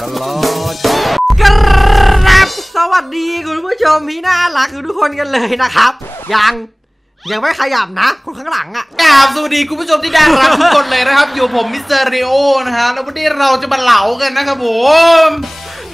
ร้อนครับ สวัสดีคุณผู้ชมที่น่ารักทุกคนกันเลยนะครับ ยังยังไม่ขยับนะคนข้างหลังอะกราบสวัสดีคุณผู้ชมที่น่ารักทุกคนเลยนะครับ อยู่กับผมมิสเตอร์ริโอนะฮะแล้ววันนี้เราจะมาเหลากันนะครับผม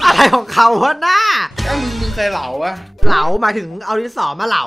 อะไรของเขาวะหน้าเอ้ามึงมึงเคยเหลาปะเหลาหมายถึงเอาดินสอมาเหลา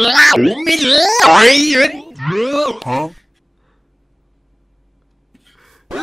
เหลาไม่เหลาไอ้ยืน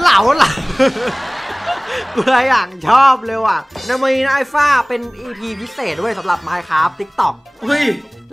เหลาเหลา กูเลยอย่างชอบเลยว่ะนามีนะไอ้ฟ้าเป็น EP พิเศษด้วยสำหรับ Minecraft TikTok เฮ้ย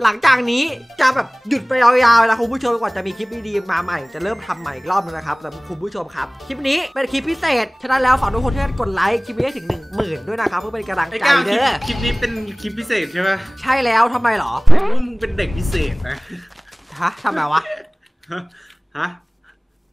หลังจากนี้จะแบบหยุดไปยาวๆแล้วคุณผู้ชมกว่าจะมีคลิปดีๆมาใหม่จะเริ่มทำใหม่อีกรอบนึงนะครับแล้วคุณผู้ชมครับ คลิปนี้เป็นคลิปพิเศษ ฉะนั้นแล้วฝากทุกคนที่กดไลค์คลิปนี้ให้ถึง 1 0,000 ด้วยนะครับเพื่อเป็นกำลังไอ้ใจก้าวคลิปเด้อคลิปนี้เป็นคลิปพิเศษใช่ไหมใช่แล้วทำไมเหรอเพราะว่ามึงเป็นเด็กพิเศษนะฮะทำไมวะฮะ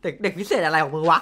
เด็กเด็กพิเศษอะไรของมึงวะ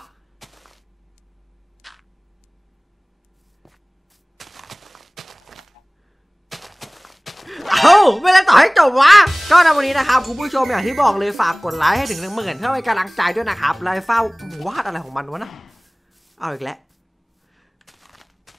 เอ้า ไม่ได้ต่อให้จบวะก็ในวันนี้นะครับคุณผู้ชมอย่างที่บอกเลยฝากกดไลค์ให้ถึงหนึ่งหมื่นเพื่อเป็นกำลังใจด้วยนะครับไลฟ์เฝ้าวาดอะไรของมันวะนะเอาอีกแล้ว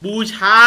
บูชา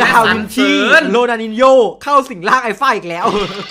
ดาววินชีสรรเสริญโรนานินโยเข้าสิงร่างไอ้ฝ้าอีกแล้ว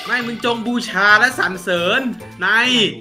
ไม่มึงจงบูชาและสรรเสริญใน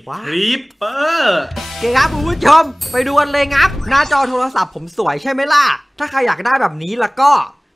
วะรีปเปอร์โอเคครับคุณผู้ชม ไปดูกันเลยครับ หน้าจอโทรศัพท์ผมสวยใช่ไหมล่ะ ถ้าใครอยากได้แบบนี้แล้วก็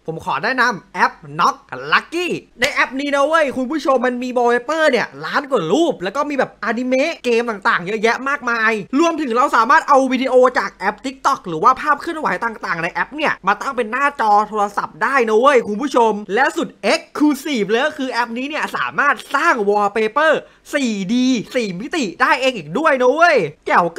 ผมขอแนะนำแอป Nox Lucky ในแอปนี้นะเว้ย คุณผู้ชมมันมีบอยเปอร์เนี่ยล้านกว่ารูป แล้วก็มีแบบอนิเมะเกมต่างๆ เยอะแยะมากมาย รวมถึงเราสามารถเอาวิดีโอจากแอป TikTok หรือว่าภาพเคลื่อนไหวต่างๆ ในแอปเนี่ย มาตั้งเป็นหน้าจอโทรศัพท์ได้นะเว้ย คุณผู้ชม และสุด Exclusive เลยก็คือแอปนี้เนี่ยสามารถสร้าง Wallpaper 4D 4 มิติได้เองอีกด้วยนะเว้ยแจ๋วเ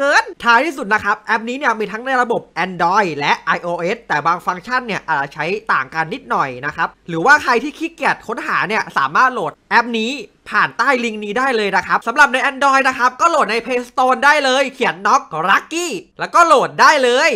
กินท้ายที่สุดนะครับแอปนี้เนี่ยมีทั้งในระบบ Android และ iOS แต่บางฟังก์ชันเนี่ยอาจจะใช้ต่างกันนิดหน่อยนะครับ หรือว่าใครที่ขี้เกียจค้นหาเนี่ยสามารถโหลดแอปนี้ผ่านใต้ลิงก์นี้ได้เลยนะครับสำหรับใน Android นะครับ ก็โหลดใน Play Store ได้เลย เขียน Knock Lucky แล้วก็โหลดได้เลย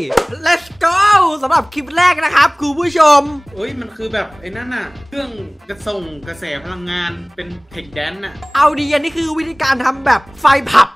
Let's go สำหรับคลิปแรกนะครับคุณผู้ชมเอ้ยมันคือแบบไอ้นั่นน่ะ เครื่องกระส่งกระแสพลังงานเป็นเทคแดนน่ะ เอาดีอันนี้คือวิธีการทำแบบไฟผับ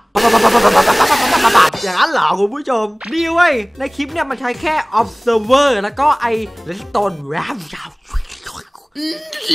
อย่างนั้นเหรอคุณผู้ชม นี่เว้ย ในคลิปเนี่ยมันใช้แค่ observer แล้วก็ไอ redstone ram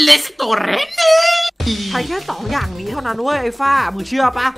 เลสโตเรนใช้แค่2อย่างนี้เท่านั้นเว้ยไอ้ฟ้ามึงเชื่อปะ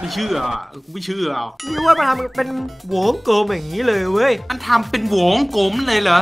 ไม่เชื่ออะกูไม่เชื่ออะนี่เว้ยมันทำเป็นวงกลมอย่างนี้เลยเว้ย มันทำเป็นหวงกลมเลยเหรอ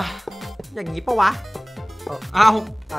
อย่างนี้ปะวะ อ้าวเอ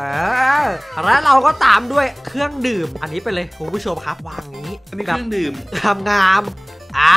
อแล้วเราก็ตามด้วยเครื่องดื่ม อันนี้ไปเลยคุณผู้ชมครับวางนี้อันนี้แบเคบรื่องดื่มงามงามๆอ่า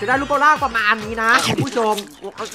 จะได้รูปร่างประมาณนี้นะคุณผู้ชม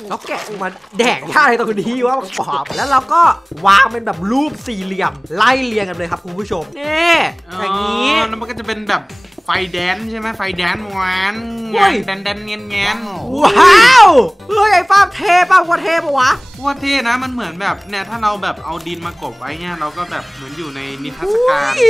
เราแกะออกมาแดกท่าอะไรตรงนี้ว่าปอบแล้วเราก็วางเป็นแบบรูปสี่เหลี่ยมไล่เรียงกันเลยครับคุณผู้ชมนี่อย่างนี้แล้วมันก็จะเป็นแบบ ไฟแดนใช่ไหมไฟแดนหวานเฮ้ย แดนแดนเงี้ยนเงนว้าว เฮ้ยไอ้ฟ้าเทป่ะว่าเทปะวะ ว่าเท่นะมันเหมือนแบบเนี่ยถ้าเราแบบเอาดินมากบไว้เนี่ยเราก็แบบเหมือนอยู่ในนิทรรศการอุ้ย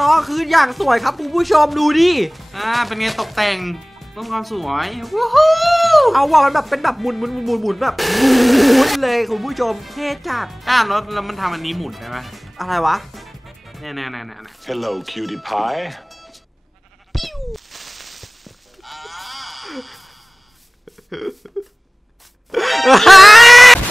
ต่อคืออย่างสวยครับคุณผู้ชมดูดิ อ่าเป็นไงตกแต่งเพิ่มความสวยเอาว่ามันแบบเป็นแบบหมุนหมุนหมุนหมุนหมุนแบบหมุนเลยคุณผู้ชมเท่จัด อ่าแล้วแล้วมันทำอันนี้หมุนใช่ไหมอะไรวะ เนี่ยเนี่ยเนี่ยเนี่ย Hello, cutie pie.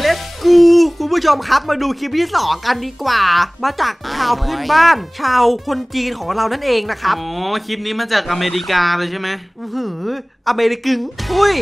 เลสกูคุณผู้ชมครับมาดูคลิปที่ 2 กันดีกว่า มาจากชาวพื้นบ้าน ชาวคนจีนของเรานั่นเองนะครับ อ๋อ คลิปนี้มาจากอเมริกาเลยใช่ไหมอือหืออเมริกึงอุ้ย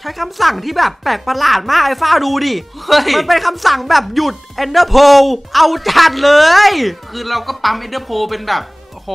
ใช้คำสั่งที่แบบแปลกประหลาดมากไอ้ฟ้าดูดิเฮ้ยมันเป็นคำสั่งแบบหยุด Ender p o l เอาจัดเลย คือเราก็ปั๊มเอเดอร์โพเป็นแบบ โห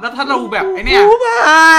แล้วถ้าเราแบบไอเนี่ยโอ้ไม่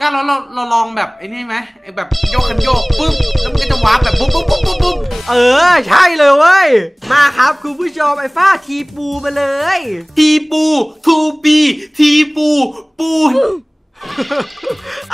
ก็เราเราเราลองแบบไอ้นี่ไหมไอแบบโยกคันโยกปุ๊บแล้วมันก็จะวาร์ปแบบปุ๊บปุ๊บปุ๊บปุ๊บปุ๊บเออ ใช่เลยเว้ย มาครับคุณผู้ชมไอ้ฟ้าทีปูมาเลย ทีปูทูปีทีปูปู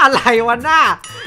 อะไรวะหน้า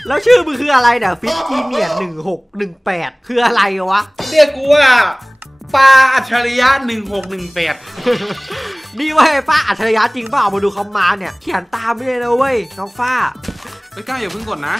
แล้วชื่อมึงคืออะไรเนี่ยฟิตทีเนียหนึ่งหกหนึ่งแปดคืออะไรวะเรียกกูว่า ปลาอัจฉริยะหนึ่งหกหนึ่งแปดนี่เว้ยฟ้าอัจฉริยะจริงเปล่ามาดูคอมมาเนี่ยเขียนตามไม่เลยนะเว้ยน้องฟ้าไม่กล้าอย่าเพิ่งกดนะ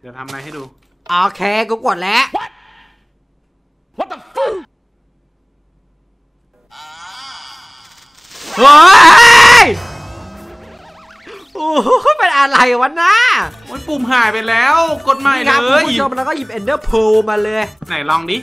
เดี๋ยวทำอะไรให้ดู โอเคกูกดแล้ว What the fuck? เฮ้ยโอ้โหเป็นอะไรวะน้าโอ้ยปุ่มหายไปแล้ว กดใหม่นี่เลครับคุณยผู้ชมแล้วก็หยิบ Ender p e r มาเลย ไหนลองดิ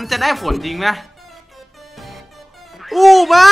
มันจะได้ผลจริงนะ อู้ไม่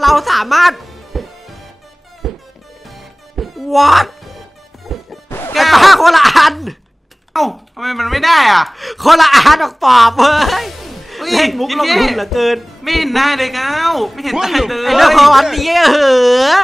เราสามารถ what ไอ้แก้วป้าคนละอัน เอ้าทำไมมันไม่ได้อะ คนละอันออกปอบเฮ้ยเฮ้ยเล่นมุกลงพี่ทุนเหลือเกิน ไม่เห็นได้เลยก้าวไม่เห็นได้เลยไอ้เรื่องพอวันนี้เหอะ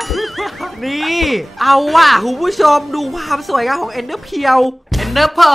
นี่ เอาว่ะคุณผู้ชมดูความสวยงามของ Ender p e e l เอนเดอร์เพ อ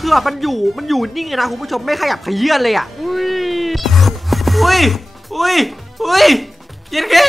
คือแบบมันอยู่มันอยู่นิ่งเลยนะคุณผู้ชมไม่ขยับขยื่นเลยอะอุ้ยอุ้ยอุ้ยเย็นแค่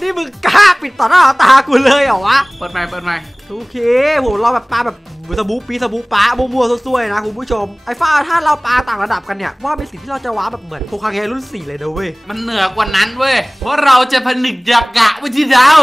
นี่มึงกล้าปิดต่อหน้าต่อตากูเลยเหรอวะ เปิดใหม่เปิดใหม่โอเคผมเราแบบปลาแบบ สบูปีสบูปะมัวๆซวยๆนะคุณผู้ชมไอ้ฟ้าถ้าเราปลาต่างระดับกันเนี่ยว่าเป็นสิ่งที่เราจะว้าแบบเหมือนโคคาเกรุ่น4เลยนะเว้ยมันเหนือกว่านั้นเว้ยเพราะเราจะผนึกยักกะไว้ที่ดาว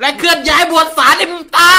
และเคลื่อนย้ายบวชสารในมึงตา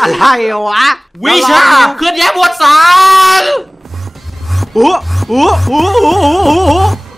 อะไรวะ วิชาเคลื่อนย้ายบวชสารโอ้โหโอ้โหโอ้โหโอ้โห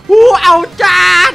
โอ้โหเอาจาน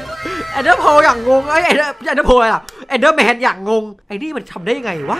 เอ็นเดอร์โพอย่างงงไอ้ยเอ็นเดอร์เอ็นเดอร์โพอะเอ็นเดอร์แมนอย่างงงไอ้นี่มันทำได้ยังไงวะ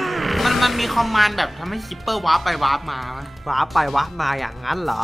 มันมันมีคอมมานด์แบบทำให้คิปเปอร์วาร์ปไปวาร์ปมาไหมว้าไปว้ามาอย่างนั้นเหรอ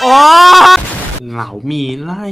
โอ้เหล่ามีไล่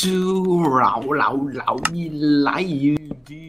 จูเหล่าเหล่าเหล่ามีไล่ยูจี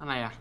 อะไรอะ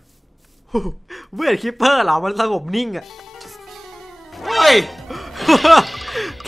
เบื่อ Creeper เหรอ มันสงบนิ่งอะ เฮ้ย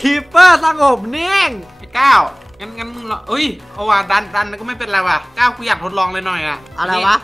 Creeper สงบนิ่ง ไอ้ก้าวงั้นงั้นมึงเหรอเอ้ยเอาว่ะดันดันก็ไม่เป็นไรว่ะก้าวกูอยากทดลองเลยหน่อยอะอะไรวะ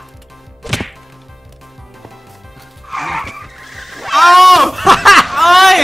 เอ้ย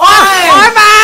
โอ้ยโอ้ยไม่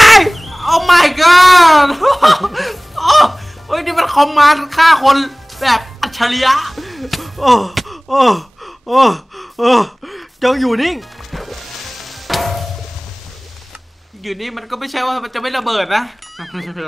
oh my god โอ้ยนี่มันคอมมานด์ฆ่าคนแบบอัจฉริยะ โอ้โอ้โอ้โอ้จงอยู่นิ่ง อยู่นี่มันก็ไม่ใช่ว่ามันจะไม่ระเบิดนะ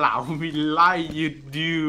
เหล่ามีไลยืดดิว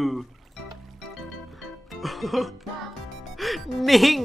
นิ่ง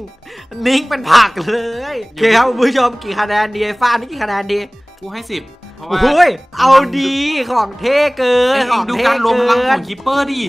นิ่งเป็นผักเลยโอเคครับคุณผู้ชมกี่คะแนนดีไอ้ฟ้านี่กี่คะแนนดีกูให้สิบเพราะว่าโอ้ยเอาดีของเท่เกิเอ้นยของดูเท่การรวมพเกิลังของนคิปเปอร์ดิ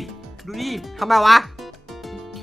ดูดิทำไมวะโอเค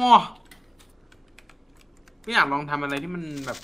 ง้อไม่อยากลองทำอะไรที่มันแบบ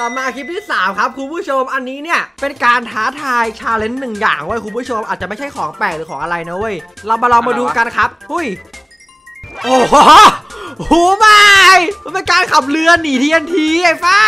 ต่อมาคลิปที่ 3 ครับคุณผู้ชมอันนี้เนี่ย เป็นการท้าทายชาเลนจ์หนึ่งอย่างเว้ยคุณผู้ชมอาจจะไม่ใช่ของแปลกหรือของอะไรนะเว้ยเรามาลองมาดูกันครับหุยโอ้โหโหไม่มันเป็นการขับเรือหนีทีนทีไอ้ฟ้า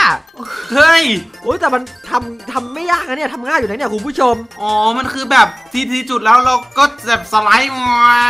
เฮ้ย โอ้ยแต่มันทำทำไม่ยากนะเนี่ยทำง่ายอยู่นะเนี่ยคุณผู้ชม อ๋อ มันคือแบบทีทีจุดแล้วเราก็แบบสไลด์มั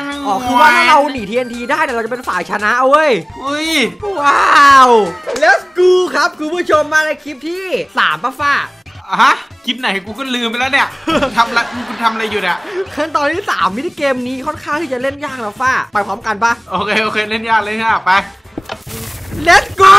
นอ๋อคือว่าถ้าเราหนีทีนทีได้เนี่ยเราจะเป็นฝ่ายชนะเว้ยอุ้ย ว้าว Let's go ครับคุณผู้ชมมาในคลิปที่3ป้าฟ้าอะฮะคลิปไหนกูก็ลืมไปแล้วเนี่ยทำอะไรมึงทำอะไรอยู่เนี่ยขั้นตอนที่3มินิเกมนี้ค่อนข้างที่จะเล่นยากแล้วฟ้า ไปพร้อมกันปะโอเคโอเคเล่นยากเล่นยากไป Let's go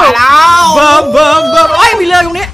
ไปแล้วเบิ่มเบิ่มเบิ่มโอ้ยมีเรือตรงนี้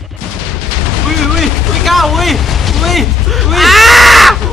อุ้ยอุ้ยอุ้ยก้าวอุ้ยอุ้ยอุ้ยอ้า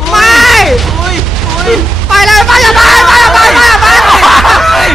ไม่อุ้ยอุ้ยไปเลยไปอย่าไปไปอย่าไปไปอย่าไปอุ้ย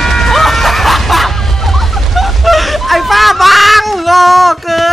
ไอ้ฟ้าบังโง่เกิ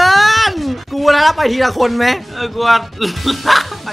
นกูแล้วไปทีละคนไหมเออกูว่าไป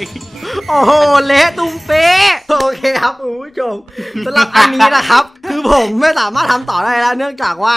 โอ้โหเละตุ้มเป๊ะโอเคครับคุณผู้ชมสำหรับอันนี้นะครับคือ ผมไม่สามารถทำต่อได้แล้ว เนื่องจากว่า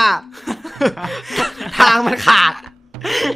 ทางมันขาด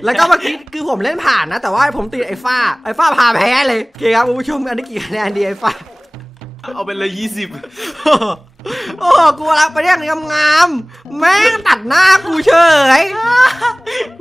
แล้วก็เมื่อกี้คือผมเล่นผ่านนะ แต่ว่าผมติดไอ้ฟ้า ไอ้ฟ้าพาแพ้เลยโอเคครับคุณผู้ชมอันนี้กี่คะแนนดีไอ้ฟ้า เอาไปเลยยี่สิบโอ้โหกูรักไปเรียกงามๆแม่งตัดหน้ากูเฉย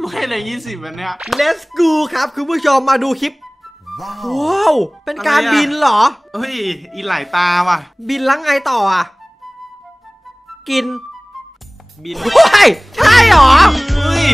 ไม่เลยยี่สิบอันเนี้ย Let's go ครับคุณผู้ชมมาดูคลิปว้าว เป็นการอะไรอะบินเหรอ เฮ้ย อีหลายตาว่ะ บินแล้วไงต่ออะ กินบินเฮ้ยใช่เหรอเฮ้ย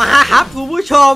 มาครับคุณผู้ชม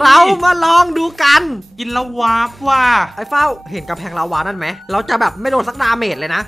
เรามาลองดูกัน กินแล้ววาร์ปว่ะไอ้เฝ้าเห็นกำแพงลาวานั่นไหมเราจะแบบไม่โดนสักดาเมจเลยนะ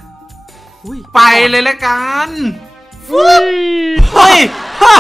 อุ้ยไปเลยละกันฟึ๊บเฮ้ยฮะ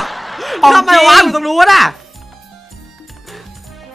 ของจริงทำไมวะอยู่ตรงนู้นอะ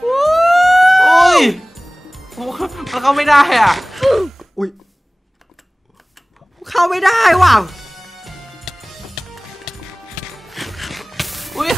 โอ้ยโอ้มันเข้าไม่ได้อะอุ้ยเข้าไม่ได้ว่ะ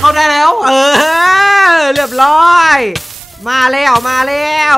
เข้าได้แล้ว เออ เรียบร้อย มาแล้วมาแล้ว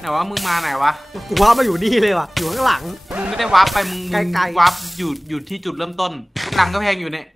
ไหนวะมึงมาไหนวะกูว่ามาอยู่นี่เลยว่ะอยู่ข้างหลัง มึงไม่ได้วาร์ปไปมึงมึงไกลๆวาร์ปอยู่อยู่ที่จุดเริ่มต้นหลังก็แพงอยู่เนี่ย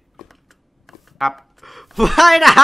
ครับไม่นะ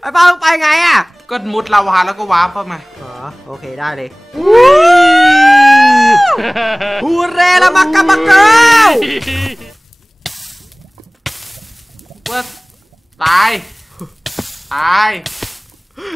ไอ้ป้ามึงไปไงอะก็มุดลาวาแล้วก็วาร์ปเข้ามาอ๋อโอเคได้เลยฮูเรละมักกะมักเกลว่าตาย ตาย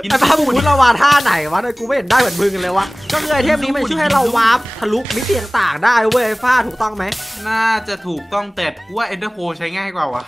กินไอ้ป้ามึงพูดพูดละวาท่าไหนวะกูไม่เห็นได้เหมือนมึงเลยวะ ก็คือ item นี้มันช่วยให้เรา warp ทะลุมิติต่างๆได้เว้ยไอ้ฟ้าถูกต้องไหม น่าจะถูกต้องแต่กูว่า Ender Pearl ใช้ง่ายกว่าวะ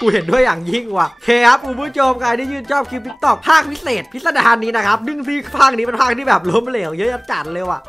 กูเห็นด้วยอย่างยิ่งว่ะโอเคครับคุณผู้ชมใครที่ชื่นชอบคลิป TikTok ภาคพิเศษ พิสดารนี้นะครับดึงซีภาคนี้เป็นภาคที่แบบล้มเหลวเยอะจัดเลยว่ะ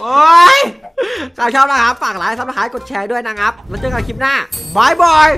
โอ้ยใครชอบนะครับฝาก like subscribe กดแชร์ด้วยนะครับ แล้วเจอกันคลิปหน้า bye bye